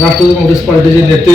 राष्ट्रवादी काँग्रेस पार्टीचे नेते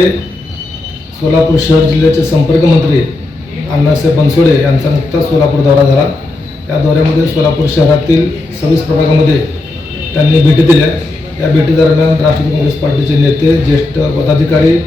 सोलापूर शहर जिल्ह्याचे संपर्क मंत्री अण्णासाहेब बनसोडे यांचा नुकताच सोलापूर दौरा झाला. या दौऱ्यामध्ये सोलापूर शहरातील सव्वीस प्रभागामध्ये त्यांनी भेटी दिल्या. या भेटीदरम्यान राष्ट्रवादी काँग्रेस पार्टीचे नेते ज्येष्ठ पदाधिकारी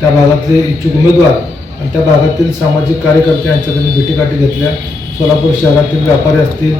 त्या भागातले इच्छुक उमेदवार आणि त्या भागातील सामाजिक कार्यकर्ते यांच्या त्यांनी भेटीगाठी घेतल्या. सोलापूर शहरातील व्यापारी असतील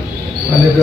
अनेक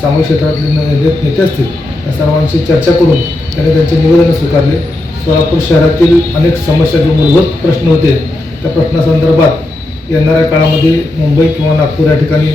सामाजिक क्षेत्रातले नेते असतील सर्वांशी चर्चा करून त्यांनी त्यांचे निवेदन स्वीकारले. सोलापूर शहरातील अनेक समस्या जे मूलभूत प्रश्न होते त्या प्रश्नासंदर्भात येणाऱ्या काळामध्ये मुंबई किंवा नागपूर या ठिकाणी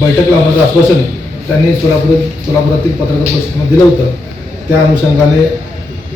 बैठक लावण्याचं आश्वासन त्यांनी सोलापूर सोलापुरातील पत्रकार परिषदेमध्ये दिलं होतं. त्या अनुषंगाने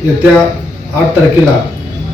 येत्या आठ तारखेला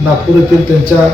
नागपूर येथील त्यांच्या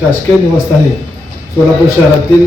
शासकीय निवासस्थानी सोलापूर शहरातील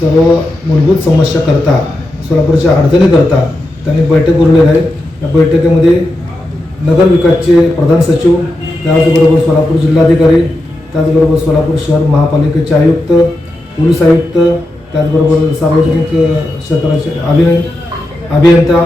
सर्व मूलभूत समस्या करता सोलापूरच्या अडचणी करता त्यांनी बैठक बोलवलेली आहे. या बैठकीमध्ये नगर विकासचे प्रधान सचिव त्याचबरोबर सोलापूर जिल्हाधिकारी त्याचबरोबर सोलापूर शहर महापालिकेचे आयुक्त पोलीस आयुक्त त्याचबरोबर सार्वजनिक क्षेत्राचे अभिनय अभियंता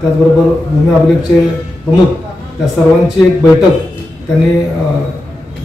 त्याचबरोबर भूमी अभिलेखचे प्रमुख त्या सर्वांची एक बैठक त्यांनी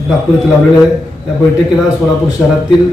नागपूर येथे लावलेली आहे. या बैठकीला सोलापूर शहरातील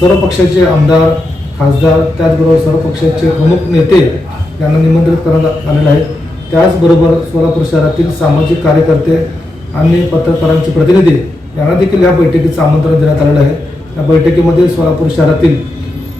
सर्व पक्षाचे आमदार खासदार त्याचबरोबर सर्व पक्षाचे प्रमुख नेते यांना निमंत्रित करण्यात आलेलं आहे. त्याचबरोबर सोलापूर शहरातील सामाजिक कार्यकर्ते आणि पत्रकारांचे प्रतिनिधी यांना देखील या बैठकीचं आमंत्रण देण्यात आलेलं आहे. या बैठकीमध्ये सोलापूर शहरातील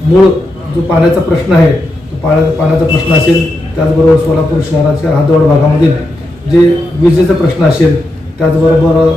मूळ जो पाण्याचा प्रश्न आहे तो पाण्या पाण्याचा प्रश्न असेल त्याचबरोबर सोलापूर शहराच्या हादवड भागामधील जे विजेचा प्रश्न असेल त्याचबरोबर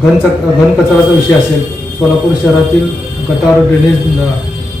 घनचा घन कचऱ्याचा विषय असेल सोलापूर शहरातील गटार ड्रेनेज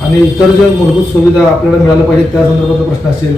आणि इतर जे मूलभूत सुविधा आपल्याला मिळाल्या पाहिजे त्या संदर्भातला प्रश्न असेल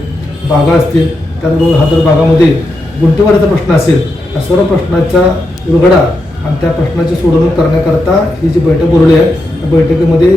बागा असतील त्याचबरोबर हादर भागामध्ये गुंठेवारीचा प्रश्न असेल या सर्व प्रश्नाचा उलगडा आणि त्या प्रश्नाची सोडवणूक करण्याकरता ही जी बैठक बोलवली आहे त्या बैठकीमध्ये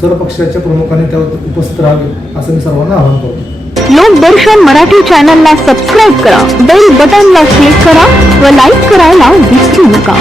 सर्व पक्षाच्या प्रमुखांनी त्यावर उपस्थित राहावे असं मी सर्वांना आवाहन करतो. लोकदर्शन मराठी चॅनलला सबस्क्राईब करा बेल बटनला क्लिक करा व लाईक करायला विसरू नका.